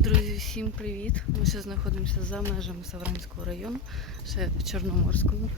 Друзі, всім привіт! Ми ще знаходимося за межами Савранського району, ще в Чорноморському.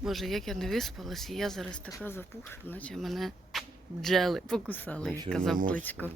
Боже, як я не виспалась, і я зараз така запухша, наче мене бджели покусали, як казав Кличко.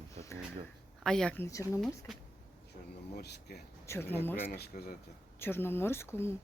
А як не Чорноморське? Чорноморське. Чорноморське. Правильно сказати? Чорноморському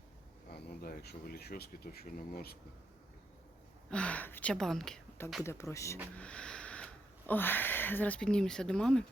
А, ну так, да, якщо в то в Чорноморську. В Чабанки. Так буде проще. Ой, зараз піднімемося до мами,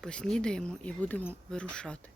поснідаємо і будемо вирушати.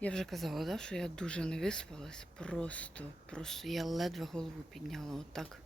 Я вже казала, да, що я дуже не виспалась. Просто, просто я ледве голову підняла. Отак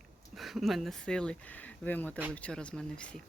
в мене сили вимотали вчора з мене всі.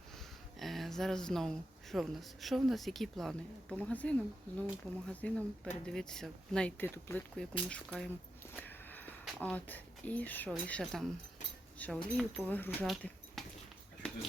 Е, зараз знову. Що в нас? Що в нас? Які плани? По магазинам? Знову по магазинам передивитися, знайти ту плитку, яку ми шукаємо. От. І що? І ще там ще олію повигружати.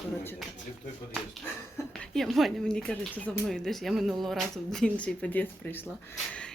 Коротше, так. Я Ваня мені каже, що за мною йдеш. Я минулого разу в інший під'їзд прийшла.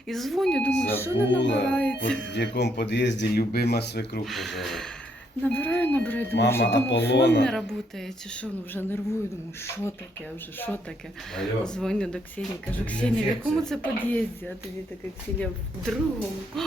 І дзвоню, думаю, що не намагається. набирається. в якому під'їзді любима свекруха живе. Набираю, набираю, думаю, Мама що домофон Аполлона. не працює, чи що, ну вже нервую, думаю, що таке, вже що таке. Алло. Дзвоню до Ксені, кажу, Ксенія, в якому це під'їзді? А тоді така Ксенія в другому.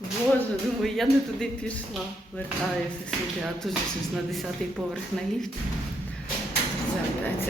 Боже, думаю, я не туди пішла. Вертаюся сюди, а тут же щось на 10-й поверх на ліфті.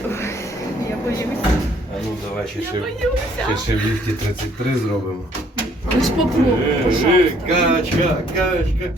Ой, Я боюся. А ну давай ще Я ще, боюся. ще, ще в ліфті 33 зробимо. Ж попробуй, Е, е. Качка, качка.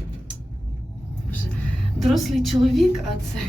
Дорослий чоловік, а це.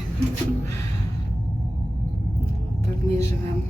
Так не живемо.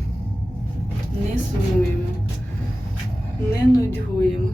Не сумуємо. Не нудьгуємо.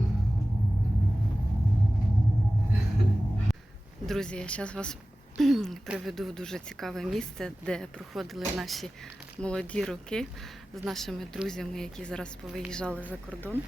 Друзі, я зараз вас приведу в дуже цікаве місце, де проходили наші молоді роки з нашими друзями, які зараз повиїжджали за кордон.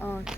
От.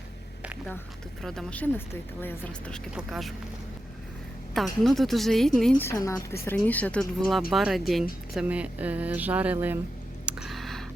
Да, тут, правда, машина стоїть, але я зараз трошки покажу. Так, ну тут уже інша надпись. Раніше тут була бара день. Це ми е, жарили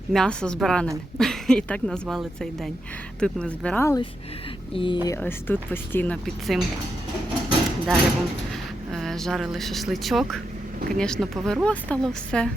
м'ясо з баранами. І так назвали цей день. Тут ми збирались, і ось тут постійно під цим деревом е, жарили шашличок. Звісно, повиростало все.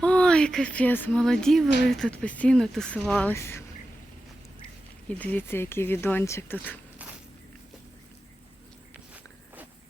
Ой, капець, молоді були, тут постійно тусувались. І дивіться, який відончик тут.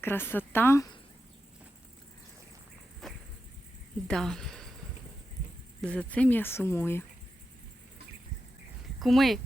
Красота. Да. За цим я сумую. Куми,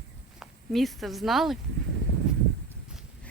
місце взнали?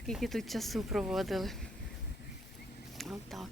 Скільки тут часу проводили? Отак.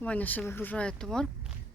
Ваня ще вигружає товар.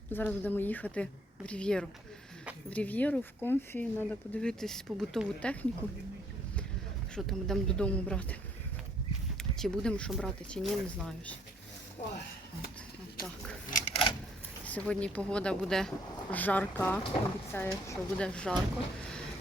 Зараз будемо їхати в Рів'єру. В Рів'єру, в комфі, треба подивитись побутову техніку. Що там будемо додому брати. Чи будемо що брати, чи ні, не знаю. От, от так. Сьогодні погода буде жарка, обіцяє, що буде жарко.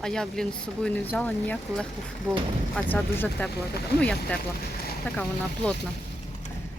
А я, блін, з собою не взяла ніяку легку футболку. А ця дуже тепла. Така. Ну як тепла. Така вона плотна.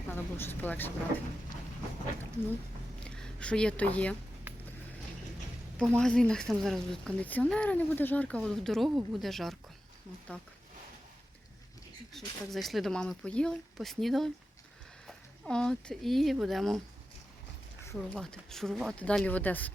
Треба було щось полегше брати. Ну, що є, то є. По магазинах там зараз будуть кондиціонери, не буде жарко, а от в дорогу буде жарко. Отак. Що так зайшли до мами, поїли, поснідали. От, і будемо шурувати. Шурувати далі в Одесу.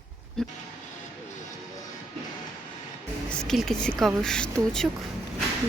Скільки цікавих штучок.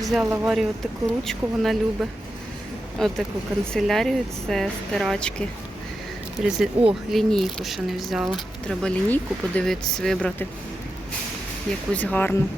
Взяла Варі от таку ручку, вона любить. Отаку канцелярію, це стирачки. О, лінійку ще не взяла. Треба лінійку подивитись, вибрати якусь гарну.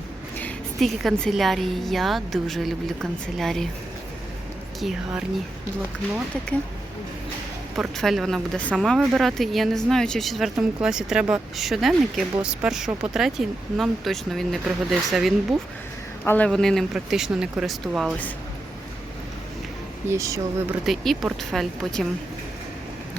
Стільки канцелярії. Я дуже люблю канцелярію. Такі гарні блокнотики. Портфель вона буде сама вибирати. Я не знаю, чи в 4 класі треба щоденники, бо з першого по третій нам точно він не пригодився. Він був, але вони ним практично не користувалися. Є що вибрати і портфель. Потім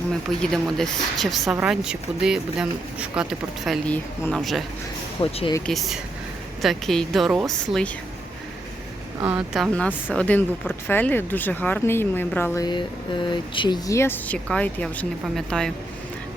ми поїдемо десь чи в Саврань, чи куди будемо шукати портфель. її. Вона вже хоче якийсь такий дорослий. Та в нас один був портфель, дуже гарний. Ми брали е, чи ЄС, чи кайт, я вже не пам'ятаю.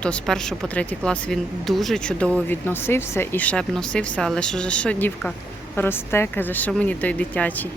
То з першого по третій клас він дуже чудово відносився і ще б носився, але що що дівка росте, каже, що мені той дитячий.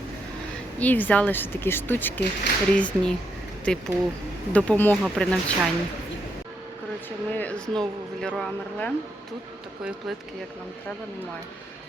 І взяли ще такі штучки різні, типу допомога при навчанні. Коротше, ми знову в Леруа Мерлен. Тут такої плитки, як нам треба, немає.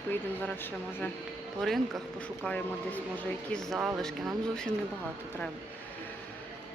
Поїдемо зараз ще, може, по ринках, пошукаємо десь, може, якісь залишки. Нам зовсім небагато треба.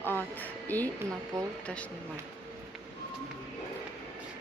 От. І на пол теж немає.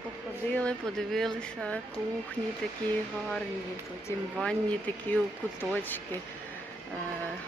Походили, подивилися, кухні такі гарні, потім ванні такі куточки е,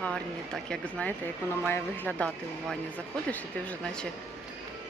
гарні, так як знаєте, як воно має виглядати у ванні. Заходиш і ти вже наче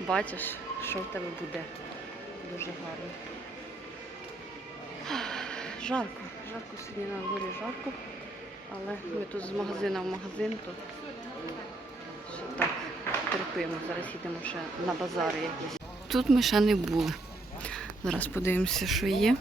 бачиш, що в тебе буде. Дуже гарно. Жарко, жарко сьогодні на дворі жарко, але ми тут з магазину в магазин, то ще так терпимо. Зараз їдемо ще на базари якісь. Тут ми ще не були. Зараз подивимося, що є.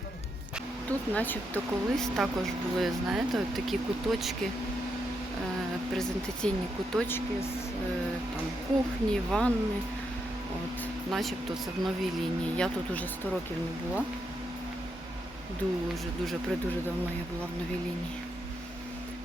Тут, начебто, колись також були, знаєте, такі куточки, е, презентаційні куточки з е, там, кухні, ванни. От, начебто це в новій лінії. Я тут уже 100 років не була. Дуже, дуже, придуже давно я була в новій лінії.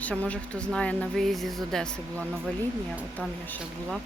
Ще може хто знає, на виїзді з Одеси була нова лінія, от там я ще була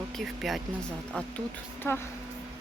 років 5 назад. А тут, та,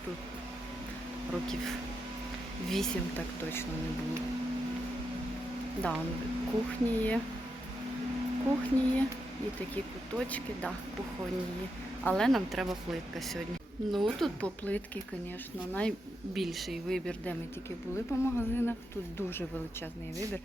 тут років 8 так точно не було. Да, кухні є. Кухні є і такі куточки, да, кухонні є. Але нам треба плитка сьогодні. Ну тут по плитки, звісно, найбільший вибір, де ми тільки були по магазинах. Тут дуже величезний вибір.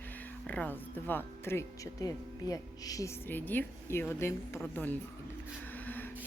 Раз, два, три, чотири, п'ять, шість рядів і один продольний.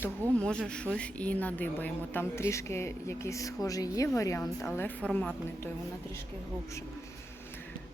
Того може щось і надибаємо. Там трішки якийсь схожий є варіант, але форматний, той вона трішки глибша.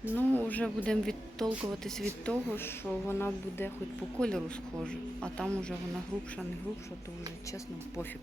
Ну, вже будемо відтолкуватись від того, що вона буде хоч по кольору схожа, а там уже вона грубша, не грубша, то вже чесно пофіг.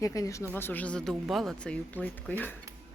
Я, звісно, вас вже задовбала цією плиткою,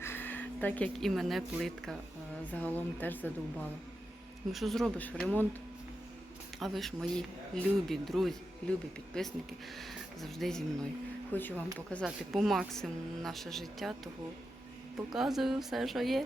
так як і мене плитка е, загалом теж задовбала. Ну що зробиш? Ремонт. А ви ж мої любі друзі, любі підписники завжди зі мною. Хочу вам показати по максимуму наше життя, того показую все, що є.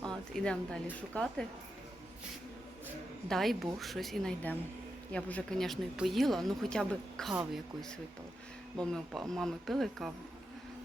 От, ідемо далі шукати. Дай Бог щось і знайдемо. Я б вже, звісно, і поїла, ну хоча б кави якоїсь випала. Бо ми у мами пили каву.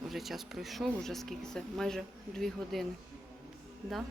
Уже час пройшов, уже скільки це? Майже дві години. Да?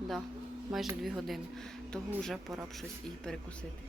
Да, майже дві години. Того вже пора б щось і перекусити.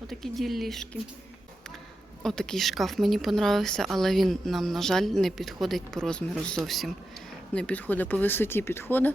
Отакі ділішки. Отакий шкаф мені понравився, але він нам, на жаль, не підходить по розміру зовсім. Не підходить по висоті підходить,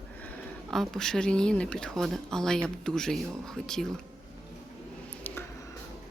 а по ширині не підходить. Але я б дуже його хотіла.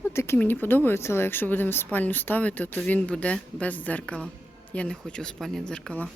Отакі мені подобаються, але якщо будемо спальню ставити, то він буде без дзеркала. Я не хочу в спальні дзеркала.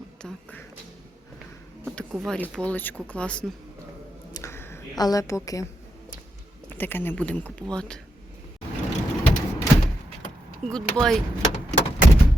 Отак. Отаку варі полочку класну. Але поки таке не будемо купувати. Гудбай.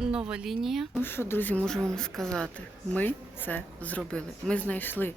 Нова лінія. Ну що, друзі, можу вам сказати? Ми це зробили. Ми знайшли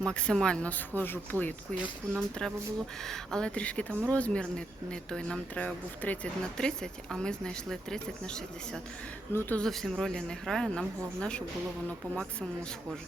максимально схожу плитку, яку нам треба було, але трішки там розмір не, не той. Нам треба був 30 на 30, а ми знайшли 30 на 60. Ну то зовсім ролі не грає. Нам головне, щоб було воно по максимуму схоже.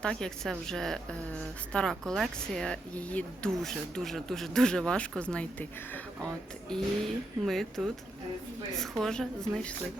Так як це вже е, стара колекція, її дуже, дуже, дуже, дуже важко знайти. От і ми тут схоже знайшли.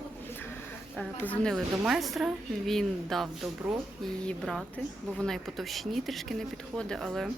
Е, Позвонили до майстра, він дав добро її брати, бо вона і по товщині трішки не підходить, але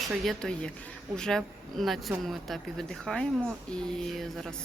що є, то є. Уже на цьому етапі видихаємо і зараз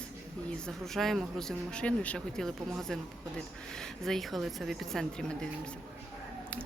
її загружаємо, грузимо машину і ще хотіли по магазину походити. Заїхали це в епіцентрі, ми дивимося.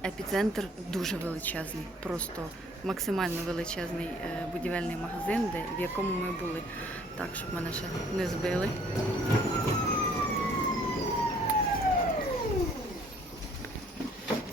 Епіцентр дуже величезний, просто максимально величезний е, будівельний магазин, де, в якому ми були. Так, щоб мене ще не збили.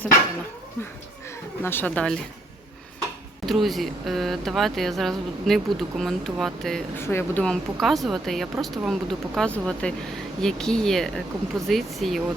Це Марина. Наша далі. Друзі, е, давайте я зараз не буду коментувати, що я буду вам показувати. Я просто вам буду показувати, які є е, композиції, от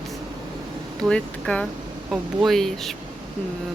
плитка, обої,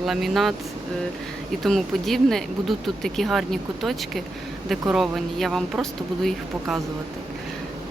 ламінат е, і тому подібне. Будуть тут такі гарні куточки декоровані. Я вам просто буду їх показувати.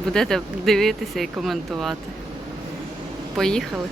Будете дивитися і коментувати. Поїхали.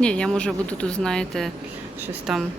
Ні, я може буду тут, знаєте, щось там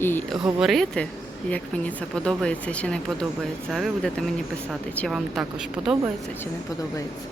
і говорити, як мені це подобається чи не подобається. А ви будете мені писати, чи вам також подобається, чи не подобається.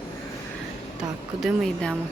Так, куди ми йдемо?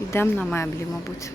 Йдемо на меблі, мабуть.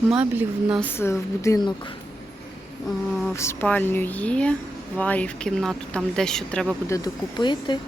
Меблі в нас е, в будинок е, в спальню є, варі в кімнату там дещо треба буде докупити,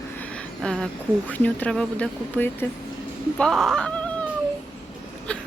кухню треба буде купити. Вау!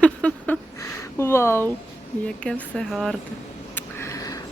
Вау! Яке все гарне.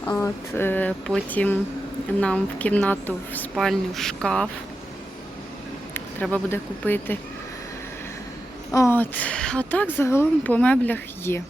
От, е, потім нам в кімнату в спальню шкаф треба буде купити. От, а так загалом по меблях є.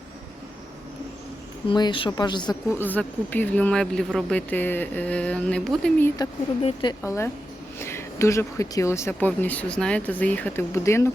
Ми, щоб аж заку- закупівлю меблів робити, е, не будемо її таку робити, але дуже б хотілося повністю, знаєте, заїхати в будинок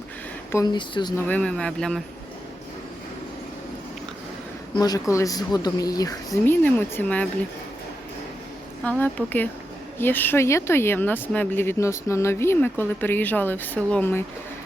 повністю з новими меблями. Може, колись згодом їх змінимо, ці меблі. Але поки є що є, то є. У нас меблі відносно нові. Ми коли переїжджали в село, ми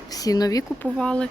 всі нові купували.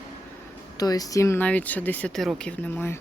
Тобто їм навіть ще 10 років немає.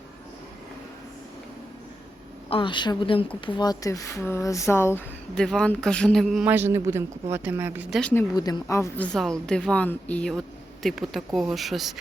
А, ще будемо купувати в е, зал диван. Кажу, не, майже не будемо купувати меблі. Де ж не будемо, а в зал диван і от типу такого щось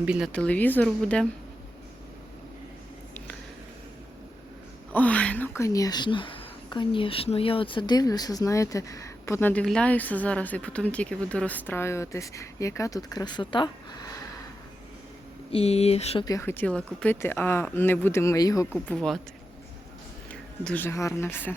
біля телевізору буде. Ой, ну звісно, звісно. Я оце дивлюся, знаєте, понадивляюся зараз і потім тільки буду розстраюватись, яка тут красота. І що б я хотіла купити, а не будемо ми його купувати. Дуже гарне все.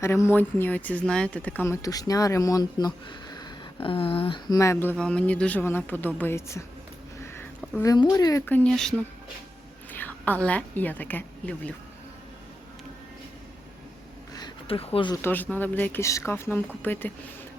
Ремонтні оці, знаєте, така метушня ремонтно е, меблева. Мені дуже вона подобається. Виморює, звісно. Але я таке люблю. Приходжу, теж треба буде якийсь шкаф нам купити.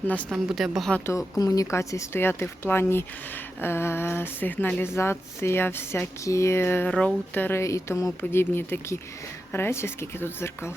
У нас там буде багато комунікацій стояти в плані е, сигналізація, всякі роутери і тому подібні такі речі, скільки тут зеркал,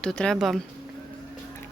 то треба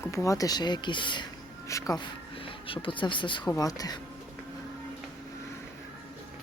купувати ще якийсь шкаф, щоб оце все сховати.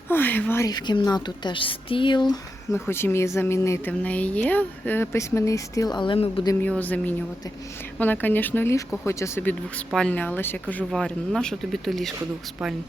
Ой, Варі в кімнату теж стіл. Ми хочемо її замінити. В неї є е, письменний стіл, але ми будемо його замінювати. Вона, звісно, ліжко хоче собі двохспальне, але ж я кажу, Варі, ну нащо тобі то ліжко двохспальне?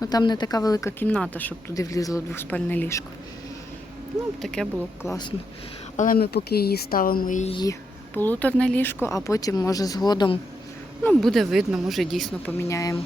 Ну там не така велика кімната, щоб туди влізло двохспальне ліжко. Ну, таке було б класно. Але ми поки її ставимо її полуторне ліжко, а потім, може, згодом, ну, буде видно, може дійсно поміняємо.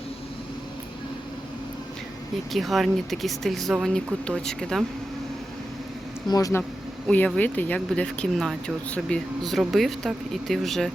Які гарні такі стилізовані куточки, да? Можна уявити, як буде в кімнаті. От собі зробив так, і ти вже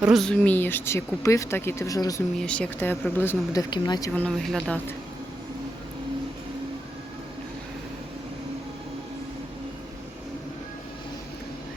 розумієш, чи купив так, і ти вже розумієш, як тебе приблизно буде в кімнаті воно виглядати.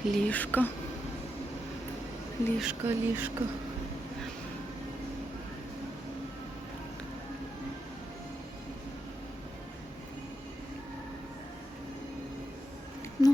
Ліжко. Ліжко, ліжко.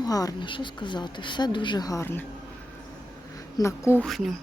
Гарно, що сказати, все дуже гарне. На кухню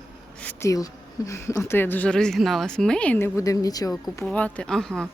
стіл. Ото я дуже розігналась. Ми не будемо нічого купувати. Ага.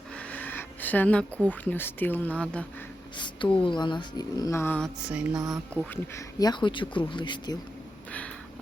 Ще на кухню стіл треба. Стула на, на цей, на кухню. Я хочу круглий стіл.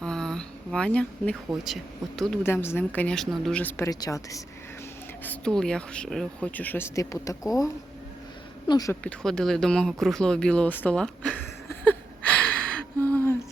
А Ваня не хоче. От тут будемо з ним, звісно, дуже сперечатись. Стул я хочу щось типу такого. Ну, щоб підходили до мого круглого білого стола.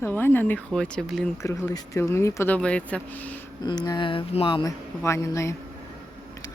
А, Ваня не хоче, блін, круглий стіл. Мені подобається е, в мами Ваніної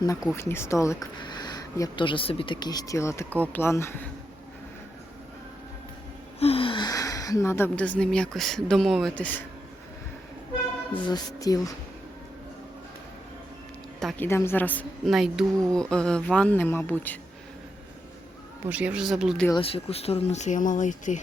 на кухні столик. Я б теж собі такий хотіла, такого плану. Треба буде з ним якось домовитись за стіл. Так, ідемо зараз знайду е, ванни, мабуть. Боже, я вже заблудилась, в яку сторону це я мала йти.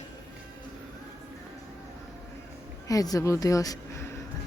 Геть заблудилась.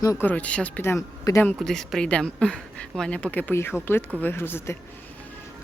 Ну, коротше, зараз підемо підем кудись прийдемо. Ваня поки поїхав плитку вигрузити,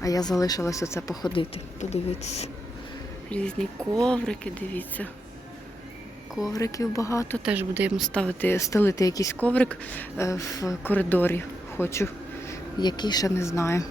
а я залишилась оце походити. Подивитися. Різні коврики, дивіться. Ковриків багато. Теж будемо ставити, стелити якийсь коврик е, в коридорі. Хочу. Який ще не знаю.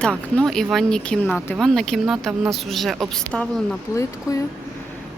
Так, ну і ванні кімнати. Ванна кімната в нас вже обставлена плиткою.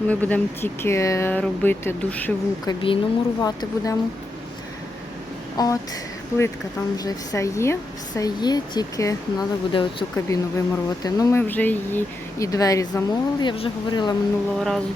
Ми будемо тільки робити душеву кабіну, мурувати будемо. От, плитка там вже вся є, все є, тільки треба буде оцю кабіну вимурувати. Ну, ми вже її і двері замовили, я вже говорила минулого разу.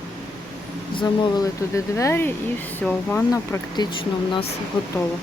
Замовили туди двері і все, ванна практично в нас готова.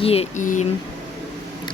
Є і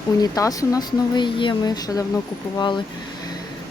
унітаз у нас новий є, ми ще давно купували.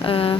Е,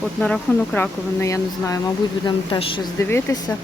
от на рахунок раковини, я не знаю, мабуть, будемо теж щось дивитися.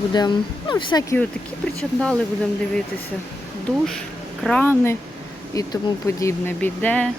Будемо, ну, всякі такі причандали будемо дивитися. Душ, крани і тому подібне. Біде.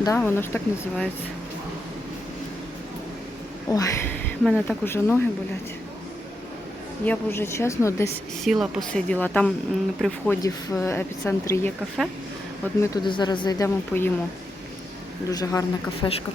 Да, воно ж так називається. Ой, в мене так уже ноги болять. Я б уже чесно десь сіла, посиділа. Там при вході в е, епіцентр є кафе. От ми туди зараз зайдемо, поїмо. Дуже гарна кафешка.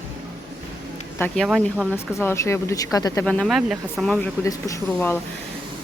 Так, я Вані, головне, сказала, що я буду чекати тебе на меблях, а сама вже кудись пошурувала.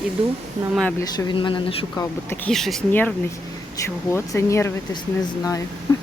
Іду на меблі, щоб він мене не шукав, бо такий щось нервний. Чого це нервитись, не знаю.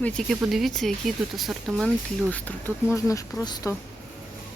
Ви тільки подивіться, який тут асортимент люстр. Тут можна ж просто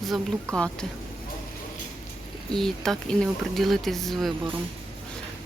заблукати. І так і не оприділитись з вибором.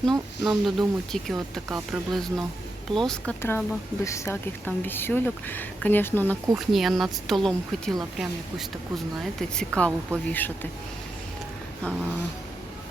Ну, нам додому тільки от така приблизно плоска треба, без всяких там вісюльок. Звісно, на кухні я над столом хотіла прям якусь таку, знаєте, цікаву повішати. А,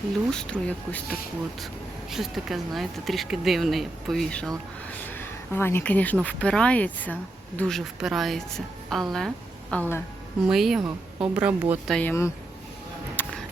люстру якусь таку от. Щось таке, знаєте, трішки дивне я повішала. Ваня, звісно, впирається, дуже впирається, але, але ми його обработаємо.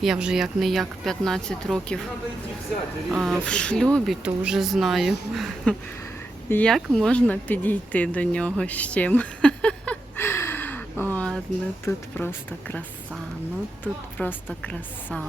Я вже як не як 15 років а, в шлюбі, то вже знаю, як можна підійти до нього з чим. От, ну тут просто краса, ну тут просто краса.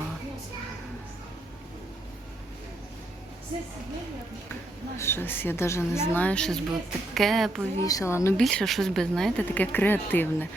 Щось я навіть не знаю, щось би таке повішала. Ну більше щось би, знаєте, таке креативне.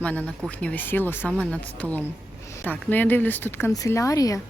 У мене на кухні висіло саме над столом. Так, ну я дивлюсь, тут канцелярія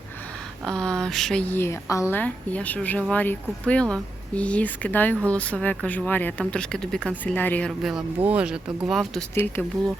а, ще є, але я ж вже Варі купила. Її скидаю голосове, кажу, Варя, я там трошки тобі канцелярії робила. Боже, то гвалту стільки було.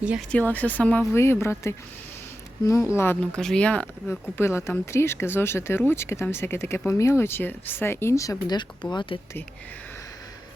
Я хотіла все сама вибрати. Ну, ладно, кажу, я купила там трішки, зошити ручки, там всяке таке по мілочі, все інше будеш купувати ти.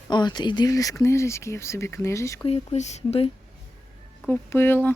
От, і дивлюсь книжечки, я б собі книжечку якусь би купила.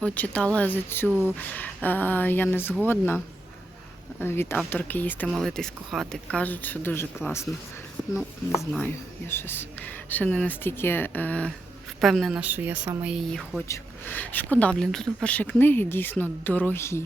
От читала за цю е, Я не згодна від авторки їсти, молитись, кохати. Кажуть, що дуже класно. Ну, не знаю. Я щось ще не настільки е, впевнена, що я саме її хочу. Шкода, блін, тут, по-перше, книги дійсно дорогі,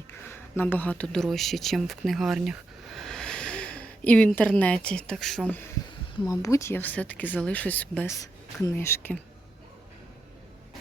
набагато дорожчі, ніж в книгарнях і в інтернеті. Так що, мабуть, я все-таки залишусь без книжки.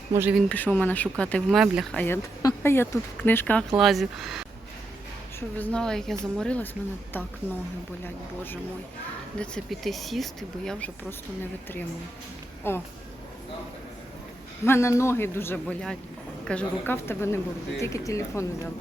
Може він пішов мене шукати в меблях, а я, а я тут в книжках лазю. Щоб ви знали, як я заморилась, в мене так ноги болять, боже мой. Де це піти сісти, бо я вже просто не витримую. О! В мене ноги дуже болять. Кажу, рука в тебе не болить, тільки телефон взяв.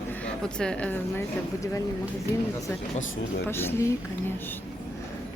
Оце, е, знаєте, будівельні магазини, це Посуда. Пошли, звісно.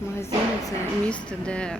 Магазини це місце, де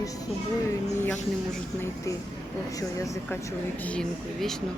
між собою ніяк не можуть знайти общого язика чоловік з. Вічно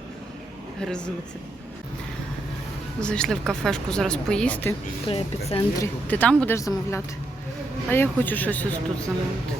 гризуться. Зайшли в кафешку зараз поїсти при епіцентрі. Ти там будеш замовляти? А я хочу щось ось тут замовити.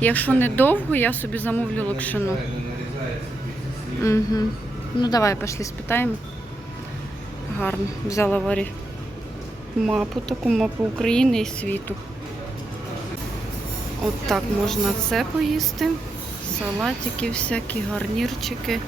Якщо не довго, я собі замовлю локшину. Угу. Ну давай, пішли спитаємо. Гарно. Взяла варі мапу, таку мапу України і світу. От так можна це поїсти. Салатики всякі, гарнірчики.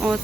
От.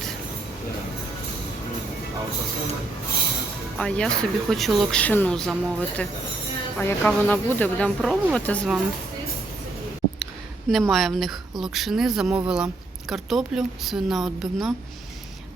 А я собі хочу локшину замовити. А яка вона буде, будемо пробувати з вами. Немає в них локшини, замовила картоплю, свина відбивна.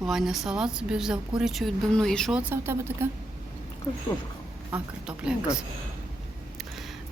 Ваня салат собі взяв курячу відбивну. І що це в тебе таке? Картошка. А, картопля якась.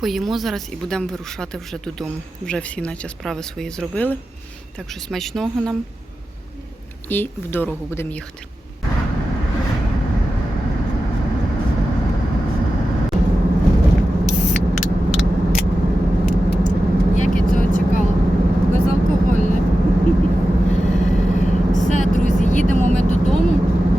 Поїмо зараз і будемо вирушати вже додому. Вже всі наче справи свої зробили. Так що смачного нам. І в дорогу будемо їхати.